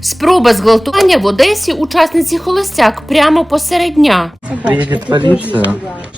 Спроба зґвалтування в Одесі учасниці холостяк прямо посеред дня. Приедет полиция,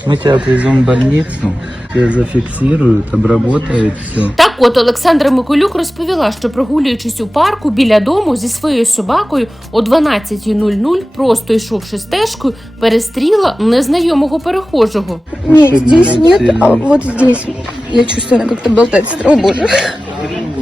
мы тебя отвезем в больницу, тебя зафиксируют, обработают все. Так от Олександра Миколюк розповіла, що прогулюючись у парку біля дому зі своєю собакою о 12.00, просто йшовши стежкою, перестріла незнайомого перехожого. Нет, Ошибки здесь нет, а сильные. вот здесь. Я чувствую, она как-то болтается. О, боже.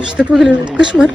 Что так выглядит? Кошмар.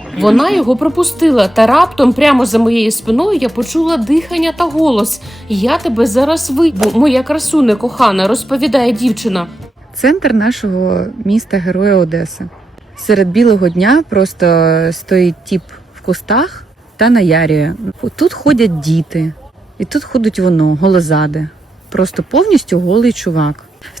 Вона його пропустила, та раптом прямо за моєю спиною я почула дихання та голос. Я тебе зараз вибу, моя красуне кохана, розповідає дівчина. Центр нашого міста Героя Одеси. Серед білого дня просто стоїть тіп в кустах та наярює. Тут ходять діти, і тут ходить воно, голозаде. Просто повністю голий чувак. В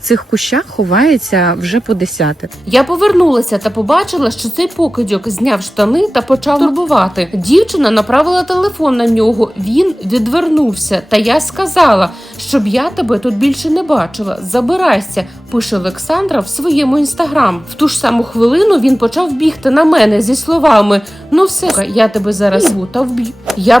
цих кущах ховається вже по десяте. Я повернулася та побачила, що цей покидьок зняв штани та почав турбувати. Дівчина направила телефон на нього. Він відвернувся. Та я сказала, щоб я тебе тут більше не бачила. Забирайся, пише Олександра в своєму інстаграм. В ту ж саму хвилину він почав бігти на мене зі словами: Ну все, я тебе зараз та вб'ю. Я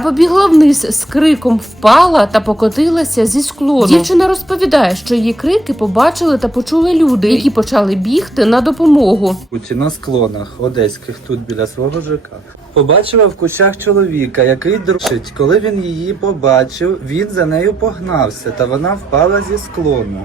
побігла вниз з криком, впала та покотилася зі склону. Дівчина розповідає, що її крики побачили та почули люди, які почали бігти на допомогу. Куті на склонах одеських тут біля свого ЖК. Побачила в кущах чоловіка, який дружить. Коли він її побачив, він за нею погнався, та вона впала зі склону.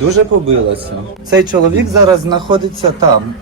Дуже побилася. Цей чоловік зараз знаходиться там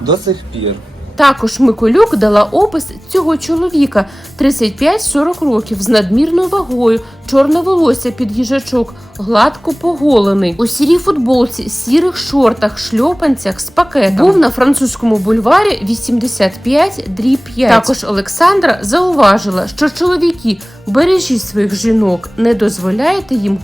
до сих пір. Також Миколюк дала опис цього чоловіка 35-40 років з надмірною вагою, чорне волосся під їжачок, гладко поголений, у сірій футболці, сірих шортах, шльопанцях з пакетом. Був на французькому бульварі 85 дріб 5. Також Олександра зауважила, що чоловіки бережіть своїх жінок, не дозволяйте їм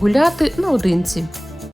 гуляти наодинці.